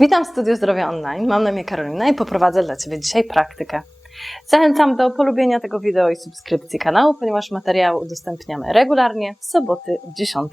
Witam w Studiu Zdrowia Online. Mam na imię Karolina i poprowadzę dla Ciebie dzisiaj praktykę. Zachęcam do polubienia tego wideo i subskrypcji kanału, ponieważ materiały udostępniamy regularnie w soboty o 10.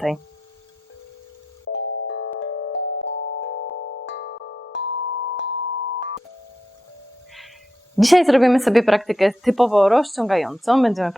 Dzisiaj zrobimy sobie praktykę typowo rozciągającą. Będziemy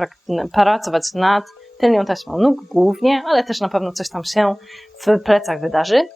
pracować nad tylnią taśmą nóg głównie, ale też na pewno coś tam się w plecach wydarzy.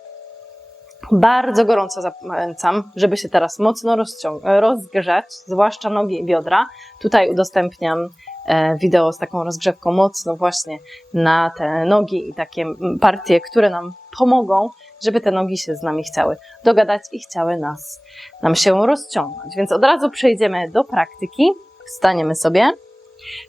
Bardzo gorąco zachęcam, żeby się teraz mocno rozgrzać, zwłaszcza nogi i biodra. Tutaj udostępniam e, wideo z taką rozgrzewką mocno właśnie na te nogi i takie partie, które nam pomogą, żeby te nogi się z nami chciały dogadać i chciały nas, nam się rozciągnąć. Więc od razu przejdziemy do praktyki. Wstaniemy sobie.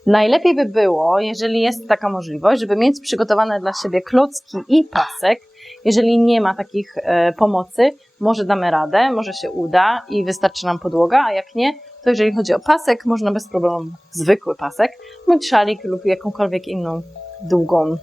Najlepiej by było, jeżeli jest taka możliwość, żeby mieć przygotowane dla siebie klocki i pasek. Jeżeli nie ma takich e, pomocy, może damy radę, może się uda i wystarczy nam podłoga, a jak nie, to jeżeli chodzi o pasek, można bez problemu zwykły pasek, bądź szalik lub jakąkolwiek inną długą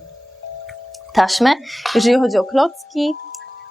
taśmę. Jeżeli chodzi o klocki,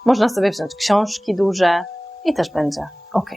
można sobie wziąć książki duże i też będzie ok.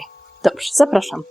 Dobrze, zapraszam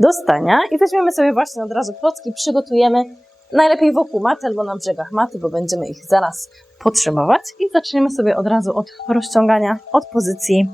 do stania i weźmiemy sobie właśnie od razu klocki, przygotujemy najlepiej wokół maty albo na brzegach maty, bo będziemy ich zaraz potrzebować i zaczniemy sobie od razu od rozciągania od pozycji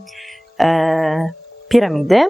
e, piramidy.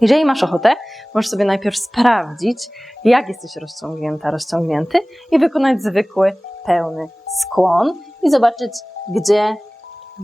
Jeżeli masz ochotę, możesz sobie najpierw sprawdzić, jak jesteś rozciągnięta, rozciągnięty i wykonać zwykły, pełny skłon i zobaczyć, gdzie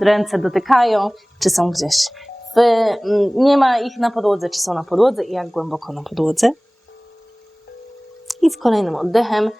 ręce dotykają, czy są gdzieś w, mm, nie ma ich na podłodze, czy są na podłodze i jak głęboko na podłodze. I z kolejnym oddechem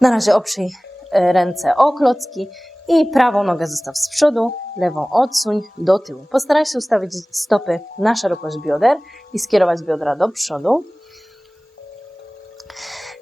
na razie oprzyj e, ręce o klocki i prawą nogę zostaw z przodu, lewą odsuń do tyłu. Postaraj się ustawić stopy na szerokość bioder i skierować biodra do przodu.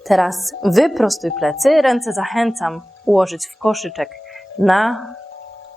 Teraz wyprostuj plecy, ręce zachęcam ułożyć w koszyczek na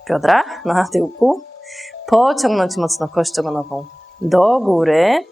biodrach, na tyłku. Pociągnąć mocno kość ogonową do góry,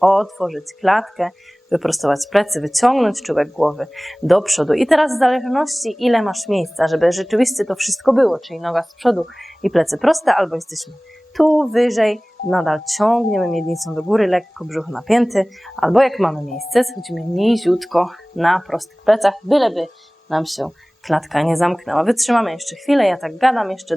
otworzyć klatkę, wyprostować plecy, wyciągnąć czubek głowy do przodu. I teraz w zależności ile masz miejsca, żeby rzeczywiście to wszystko było, czyli noga z przodu i plecy proste, albo jesteśmy tu wyżej, nadal ciągniemy miednicą do góry, lekko brzuch napięty, albo jak mamy miejsce, schodzimy niziutko na prostych plecach, byleby nam się klatka nie zamknęła. Wytrzymamy jeszcze chwilę, ja tak gadam, jeszcze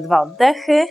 dwa oddechy.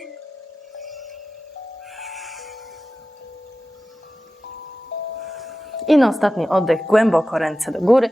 I na ostatni oddech głęboko ręce do góry,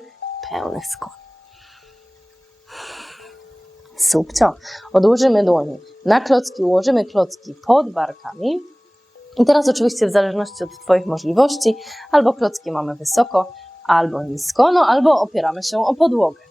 pełny skłon. Subcio. Odłożymy dłonie na klocki, ułożymy klocki pod barkami. I teraz oczywiście w zależności od Twoich możliwości, albo klocki mamy wysoko, albo nisko, no albo opieramy się o podłogę.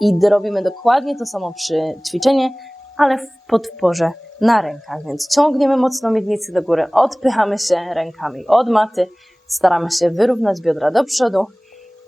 I robimy dokładnie to samo przy ćwiczeniu, ale w podporze na rękach, więc ciągniemy mocno miednicy do góry, odpychamy się rękami od maty, staramy się wyrównać biodra do przodu,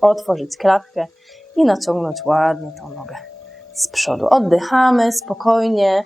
otworzyć klatkę i naciągnąć ładnie tą nogę z przodu. Oddychamy spokojnie.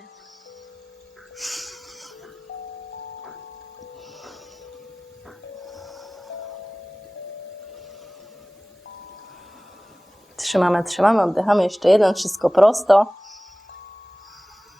Trzymamy, trzymamy, oddychamy. Jeszcze jeden, wszystko prosto.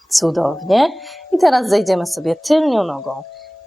Cudownie. I teraz zejdziemy sobie tylnią nogą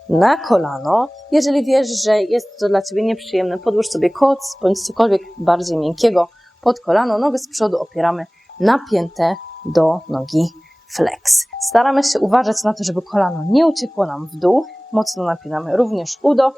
na kolano. Jeżeli wiesz, że jest to dla Ciebie nieprzyjemne, podłóż sobie koc bądź cokolwiek bardziej miękkiego pod kolano. Nogę z przodu opieramy napięte do nogi flex. Staramy się uważać na to, żeby kolano nie uciekło nam w dół. Mocno napinamy również udo.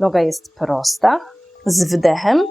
Noga jest prosta. Z wdechem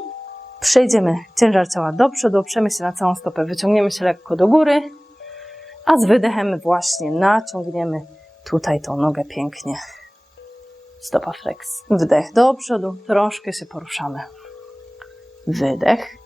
przejdziemy ciężar ciała do przodu, oprzemy się na całą stopę, wyciągniemy się lekko do góry, a z wydechem właśnie naciągniemy tutaj tą nogę pięknie. Stopa flex. Wdech do przodu, troszkę się poruszamy. Wydech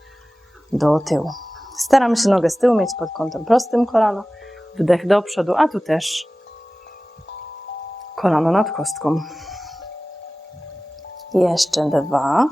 do tyłu. Staramy się nogę z tyłu mieć pod kątem prostym kolano. Wdech do przodu, a tu też kolano nad kostką. Jeszcze dwa.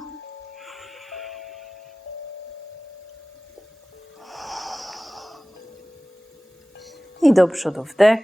I do przodu wdech,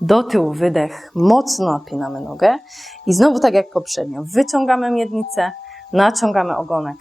do tyłu wydech, mocno napinamy nogę i znowu tak jak poprzednio, wyciągamy miednicę, naciągamy ogonek,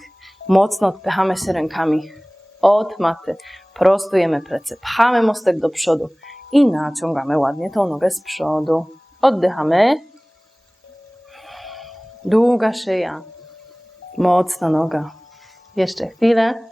mocno odpychamy się rękami od maty, prostujemy plecy, pchamy mostek do przodu i naciągamy ładnie tą nogę z przodu. Oddychamy Długa szyja. Mocna noga. Jeszcze chwilę.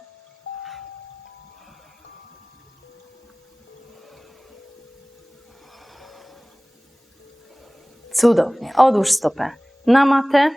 Cudownie. Odłóż stopę na matę,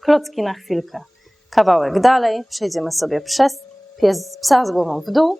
klocki na chwilkę. Kawałek dalej, przejdziemy sobie przez pies, psa z głową w dół.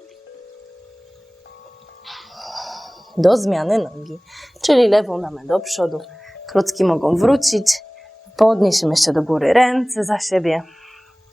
Do zmiany nogi, czyli lewą damy do przodu. Klocki mogą wrócić, podniesiemy się do góry, ręce za siebie.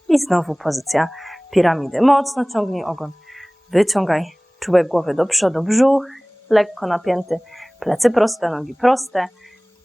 I znowu pozycja piramidy. Mocno ciągnij ogon, wyciągaj czubek głowy do przodu, brzuch lekko napięty, plecy proste, nogi proste,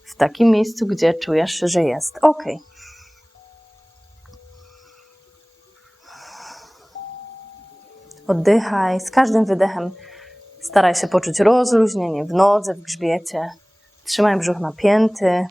w takim miejscu, gdzie czujesz, że jest ok. Oddychaj, z każdym wydechem staraj się poczuć rozluźnienie w nodze, w grzbiecie. Trzymaj brzuch napięty.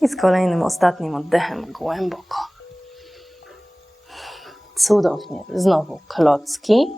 I z kolejnym, ostatnim oddechem głęboko. Cudownie. Znowu klocki.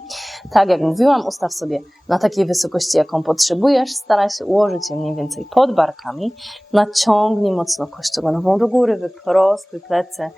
Tak jak mówiłam, ustaw sobie na takiej wysokości, jaką potrzebujesz. Staraj się ułożyć je mniej więcej pod barkami. Naciągnij mocno kość ogonową do góry, wyprostuj plecy,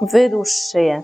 wydłuż szyję.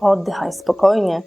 Oddychaj spokojnie.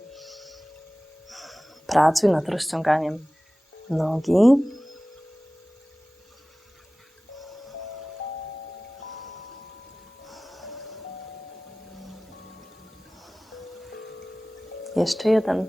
Pracuj nad rozciąganiem nogi. Jeszcze jeden.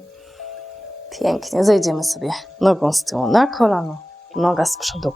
Pięknie. Zejdziemy sobie nogą z tyłu na kolano, noga z przodu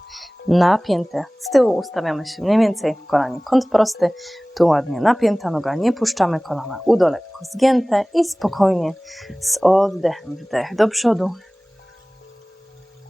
napięte. Z tyłu ustawiamy się mniej więcej w kolanie kąt prosty. Tu ładnie napięta noga, nie puszczamy kolana, udo lekko zgięte i spokojnie z oddechem wdech do przodu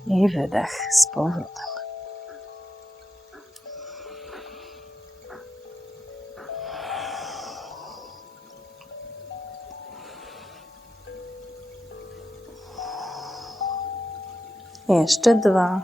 i wydech z powrotem. Jeszcze dwa.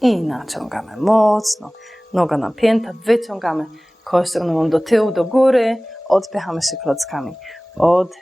I naciągamy mocno. Noga napięta, wyciągamy kość stronową do tyłu, do góry. Odpychamy się klockami od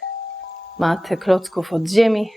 maty, klocków od ziemi.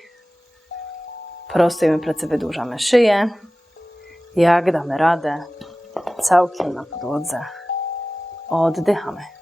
Prostujemy plecy, wydłużamy szyję. Jak damy radę, całkiem na podłodze. Oddychamy.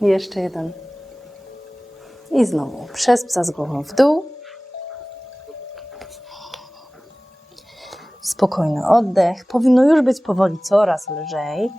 Jeszcze jeden. I znowu przez z głową w dół. Spokojny oddech. Powinno już być powoli coraz lżej,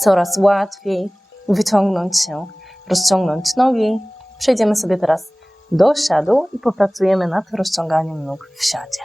coraz łatwiej wyciągnąć się, rozciągnąć nogi. Przejdziemy sobie teraz do siadu i popracujemy nad rozciąganiem nóg w siadzie.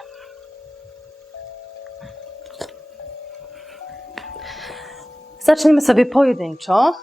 Zaczniemy sobie pojedynczo.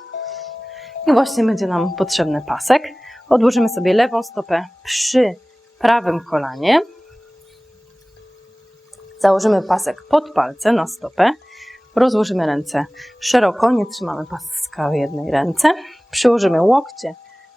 I właśnie będzie nam potrzebny pasek. Odłożymy sobie lewą stopę przy prawym kolanie. Założymy pasek pod palce na stopę. Rozłożymy ręce szeroko, nie trzymamy paska w jednej ręce. Przyłożymy łokcie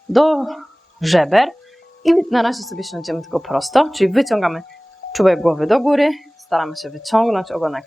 do żeber i na razie sobie siądziemy tylko prosto, czyli wyciągamy czubek głowy do góry, staramy się wyciągnąć ogonek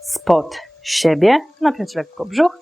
spod siebie, napiąć lekko brzuch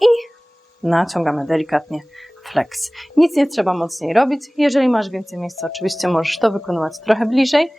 i naciągamy delikatnie flex. Nic nie trzeba mocniej robić. Jeżeli masz więcej miejsca, oczywiście możesz to wykonywać trochę bliżej,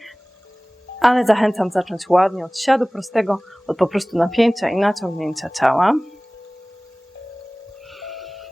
ale zachęcam zacząć ładnie od siadu prostego, od po prostu napięcia i naciągnięcia ciała.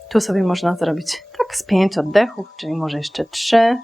Tu sobie można zrobić tak z pięć oddechów, czyli może jeszcze trzy.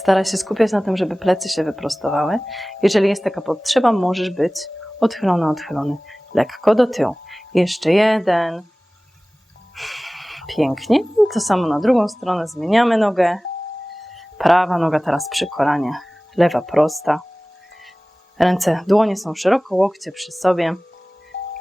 Staraj się skupiać na tym, żeby plecy się wyprostowały. Jeżeli jest taka potrzeba, możesz być odchylony, odchylony lekko do tyłu. Jeszcze jeden. Pięknie. I to samo na drugą stronę. Zmieniamy nogę. Prawa noga teraz przy kolanie. Lewa prosta. Ręce, dłonie są szeroko, łokcie przy sobie.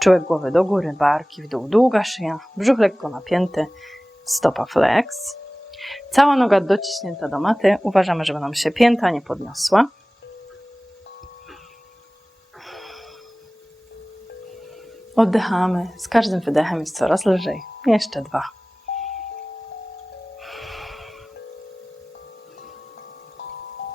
Czułek głowy do góry, barki w dół, długa szyja, brzuch lekko napięty, stopa flex. Cała noga dociśnięta do maty. Uważamy, żeby nam się pięta nie podniosła. Oddychamy. Z każdym wydechem jest coraz lżej. Jeszcze dwa.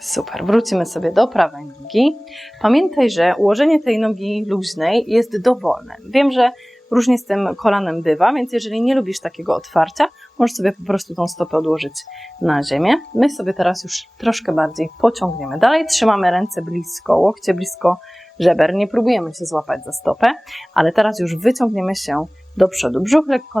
Super. Wrócimy sobie do prawej nogi. Pamiętaj, że ułożenie tej nogi luźnej jest dowolne. Wiem, że różnie z tym kolanem bywa, więc jeżeli nie lubisz takiego otwarcia, możesz sobie po prostu tą stopę odłożyć na ziemię. My sobie teraz już troszkę bardziej pociągniemy. Dalej trzymamy ręce blisko, łokcie blisko żeber. Nie próbujemy się złapać za stopę, ale teraz już wyciągniemy się do przodu. Brzuch lekko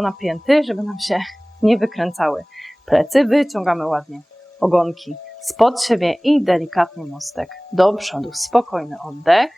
napięty, żeby nam się nie wykręcały plecy. Wyciągamy ładnie ogonki spod siebie i delikatnie mostek do przodu. Spokojny oddech.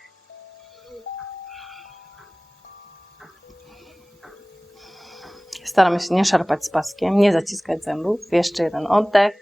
Staramy się nie szarpać z paskiem, nie zaciskać zębów. Jeszcze jeden oddech.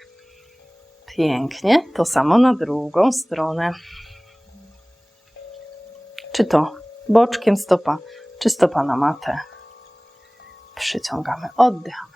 Pięknie. To samo na drugą stronę. Czy to boczkiem stopa, czy stopa na matę. Przyciągamy, oddychamy.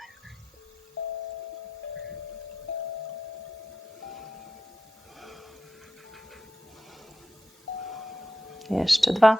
Jeszcze dwa.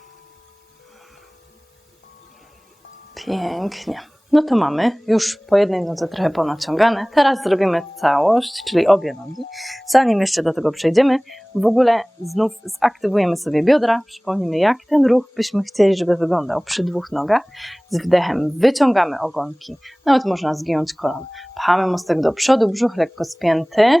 Pięknie. No to mamy już po jednej nodze trochę ponaciągane. Teraz zrobimy całość, czyli obie nogi. Zanim jeszcze do tego przejdziemy, w ogóle znów zaktywujemy sobie biodra. Przypomnijmy, jak ten ruch byśmy chcieli, żeby wyglądał przy dwóch nogach. Z wdechem wyciągamy ogonki. Nawet można zgiąć kolana. Pchamy mostek do przodu, brzuch lekko spięty.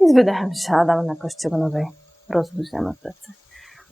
I z wydechem siadamy na kości ogonowej. Rozluźniamy plecy.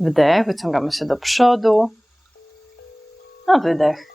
Wdech, wyciągamy się do przodu. A wydech,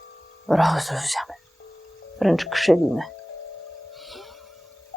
rozluźniamy. Wręcz krzywimy.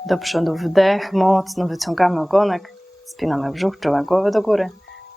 Do przodu wdech, mocno wyciągamy ogonek, spinamy brzuch, czołem głowy do góry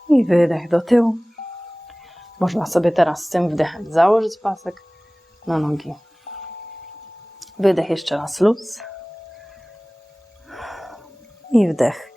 i wydech do tyłu. Można sobie teraz z tym wdechem założyć pasek na nogi. Wydech jeszcze raz luz. I wdech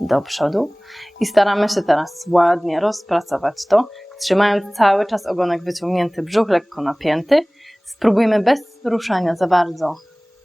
do przodu. I staramy się teraz ładnie rozpracować to, trzymając cały czas ogonek wyciągnięty, brzuch lekko napięty. Spróbujmy bez ruszania za bardzo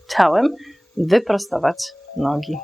ciałem wyprostować nogi.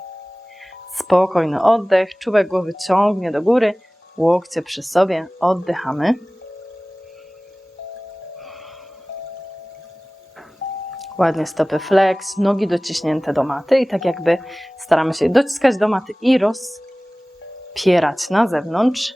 Spokojny oddech, czubek głowy ciągnie do góry, łokcie przy sobie, oddychamy. Ładnie stopy flex, nogi dociśnięte do maty i tak jakby staramy się dociskać do maty i rozpierać na zewnątrz.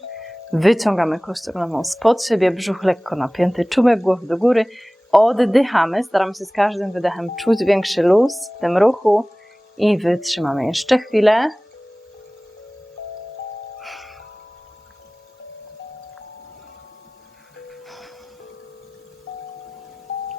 Wyciągamy kość ogonową spod siebie, brzuch lekko napięty, czubek głowy do góry. Oddychamy, staramy się z każdym wydechem czuć większy luz w tym ruchu i wytrzymamy jeszcze chwilę.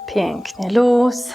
Pięknie, luz.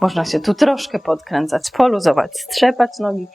Można się tu troszkę podkręcać, poluzować, strzepać nogi.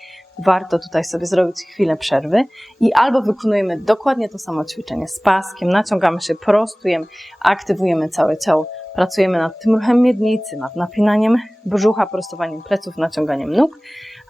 Warto tutaj sobie zrobić chwilę przerwy i albo wykonujemy dokładnie to samo ćwiczenie z paskiem, naciągamy się, prostujemy, aktywujemy całe ciało, pracujemy nad tym ruchem miednicy, nad napinaniem brzucha, prostowaniem pleców, naciąganiem nóg,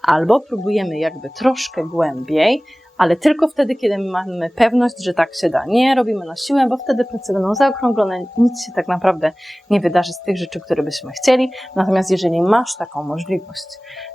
albo próbujemy jakby troszkę głębiej, ale tylko wtedy, kiedy mamy pewność, że tak się da. Nie robimy na siłę, bo wtedy plecy będą zaokrąglone, nic się tak naprawdę nie wydarzy z tych rzeczy, które byśmy chcieli. Natomiast jeżeli masz taką możliwość,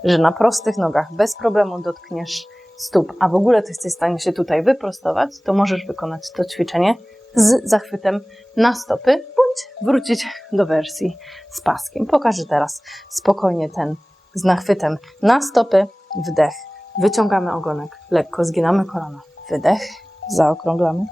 że na prostych nogach bez problemu dotkniesz stóp, a w ogóle ty jesteś w stanie się tutaj wyprostować, to możesz wykonać to ćwiczenie z zachwytem na stopy, bądź wrócić do wersji z paskiem. Pokażę teraz spokojnie ten z nachwytem na stopy, wdech, Wyciągamy ogonek, lekko zginamy kolana. Wydech, zaokrąglamy.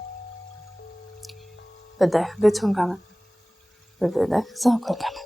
Wydech, wyciągamy. Wydech, zaokrąglamy.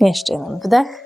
Jeszcze jeden wdech.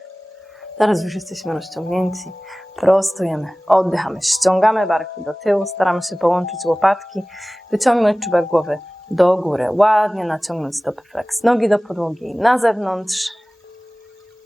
Teraz już jesteśmy rozciągnięci. Prostujemy, oddychamy, ściągamy barki do tyłu, staramy się połączyć łopatki, wyciągnąć czubek głowy do góry, ładnie naciągnąć stopy flex, nogi do podłogi na zewnątrz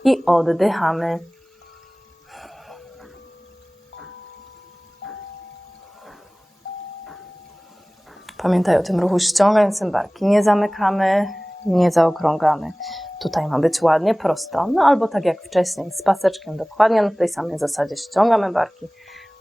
i oddychamy. Pamiętaj o tym ruchu ściągającym barki. Nie zamykamy, nie zaokrągamy. Tutaj ma być ładnie, prosto. No albo tak jak wcześniej, z paseczkiem dokładnie na tej samej zasadzie ściągamy barki,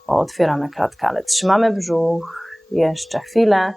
otwieramy klatkę, ale trzymamy brzuch. Jeszcze chwilę.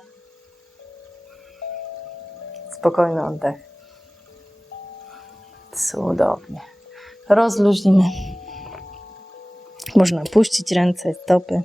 Spokojny oddech. Cudownie. Rozluźnimy. Można puścić ręce, stopy.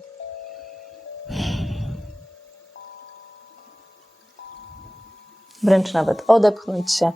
Wręcz nawet odepchnąć się,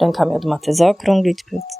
rękami od maty zaokrąglić plecy.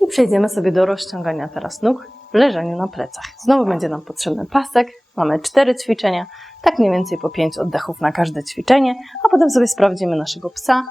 I przejdziemy sobie do rozciągania teraz nóg w leżeniu na plecach. Znowu będzie nam potrzebny pasek. Mamy cztery ćwiczenia, tak mniej więcej po pięć oddechów na każde ćwiczenie, a potem sobie sprawdzimy naszego psa,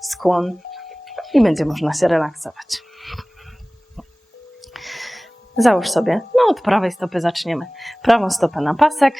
skłon i będzie można się relaksować. Załóż sobie, no od prawej stopy zaczniemy. Prawą stopę na pasek,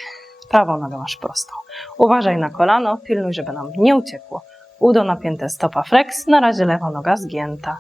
prawą nogę masz prostą. Uważaj na kolano, pilnuj, żeby nam nie uciekło. Udo napięte, stopa flex, na razie lewa noga zgięta.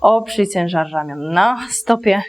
Oprzyj ciężar ramion na stopie,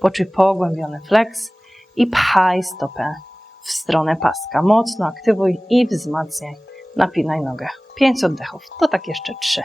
poczuj pogłębiony flex i pchaj stopę w stronę paska. Mocno aktywuj i wzmacniaj. Napinaj nogę. Pięć oddechów, to tak jeszcze trzy.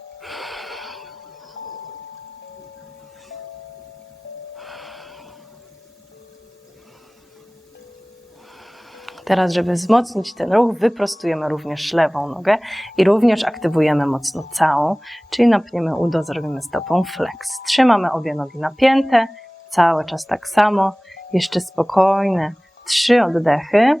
Teraz, żeby wzmocnić ten ruch, wyprostujemy również lewą nogę i również aktywujemy mocno całą, czyli napniemy udo, zrobimy stopą flex. Trzymamy obie nogi napięte, cały czas tak samo. Jeszcze spokojne trzy oddechy.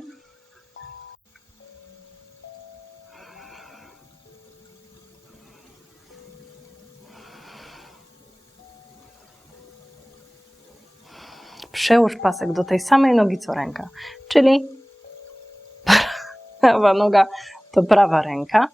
Przełóż pasek do tej samej nogi co ręka, czyli prawa noga to prawa ręka.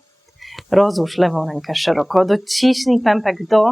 Rozłóż lewą rękę szeroko, dociśnij pępek do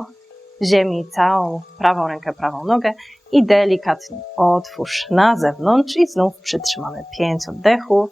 ziemi, całą prawą rękę, prawą nogę i delikatnie otwórz na zewnątrz i znów przytrzymamy 5 oddechów.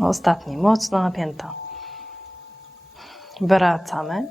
Ostatni, mocno napięta. Wracamy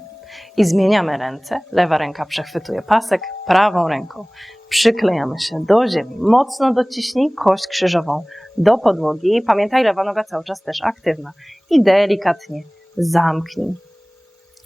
i zmieniamy ręce. Lewa ręka przechwytuje pasek, prawą ręką przyklejamy się do ziemi. Mocno dociśnij kość krzyżową do podłogi. Pamiętaj, lewa noga cały czas też aktywna. I delikatnie zamknij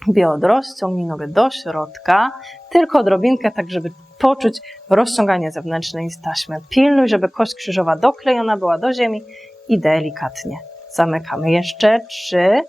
biodro, ściągnij nogę do środka, tylko odrobinkę, tak żeby poczuć rozciąganie zewnętrznej taśmy. Pilnuj, żeby kość krzyżowa doklejona była do ziemi i delikatnie zamykamy. Jeszcze trzy,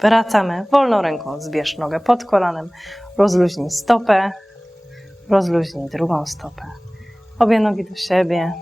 Wracamy wolną ręką, zbierz nogę pod kolanem, rozluźnij stopę, rozluźnij drugą stopę. Obie nogi do siebie.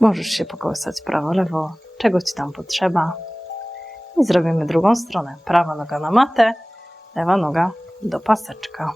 Możesz się pokołysać prawo, lewo, czego ci tam potrzeba. I zrobimy drugą stronę. Prawa noga na matę, lewa noga do paseczka.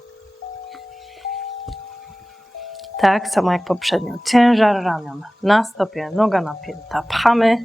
Tak samo jak poprzednio. Ciężar ramion na stopie, noga napięta. Pchamy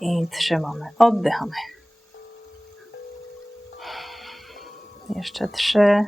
i trzymamy. Oddychamy. Jeszcze trzy.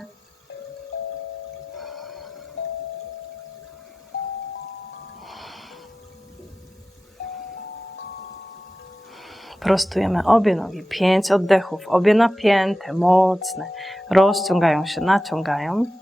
Prostujemy obie nogi. Pięć oddechów. Obie napięte, mocne. Rozciągają się, naciągają.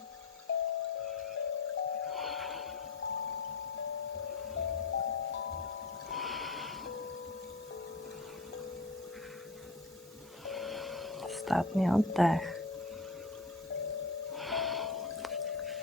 Ostatni oddech.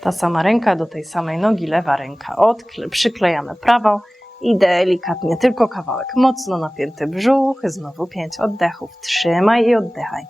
Ta sama ręka do tej samej nogi, lewa ręka odkle, przyklejamy prawą i delikatnie, tylko kawałek. Mocno napięty brzuch, znowu pięć oddechów. Trzymaj i oddychaj.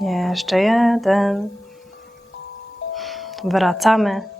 Jeszcze jeden. Wracamy.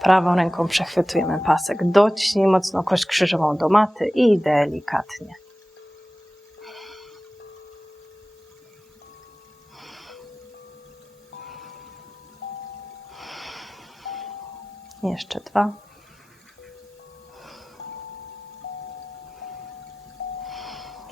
Prawą ręką przechwytujemy pasek. Dociśnij mocno kość krzyżową do maty i delikatnie. Jeszcze dwa.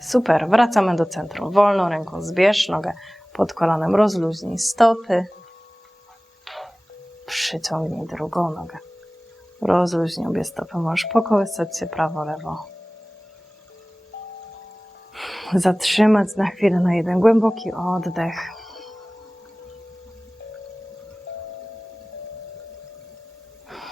Super, wracamy do centrum. Wolną ręką zbierz nogę pod kolanem, rozluźnij stopy. Przyciągnij drugą nogę. Rozluźnij obie stopy. Możesz pokołysać się prawo, lewo. Zatrzymać na chwilę na jeden głęboki oddech.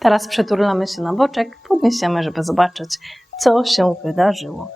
Teraz przeturlamy się na boczek, podniesiemy, żeby zobaczyć, co się wydarzyło.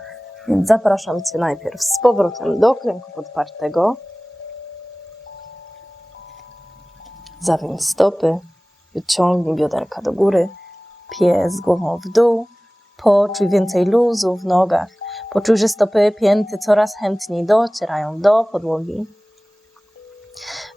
Więc zapraszam Cię najpierw z powrotem do kręgu podpartego. Zawiń stopy Wyciągnij bioderka do góry, pies głową w dół. Poczuj więcej luzu w nogach. Poczuj, że stopy pięty coraz chętniej docierają do podłogi.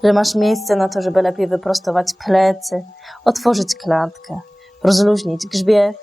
Że masz miejsce na to, żeby lepiej wyprostować plecy, otworzyć klatkę, rozluźnić grzbiet,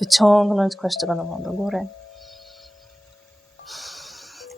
wyciągnąć kość ogonową do góry.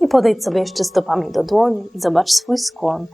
I podejdź sobie jeszcze stopami do dłoni i zobacz swój skłon.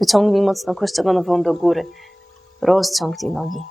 Wyciągnij mocno kość ogonową do góry. Rozciągnij nogi.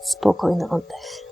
Spokojny oddech.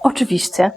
Oczywiście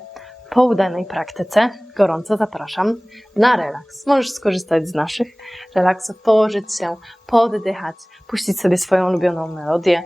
po udanej praktyce gorąco zapraszam na relaks. Możesz skorzystać z naszych relaksów, położyć się, poddychać, puścić sobie swoją ulubioną melodię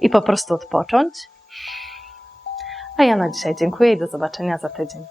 i po prostu odpocząć. A ja na dzisiaj dziękuję i do zobaczenia za tydzień.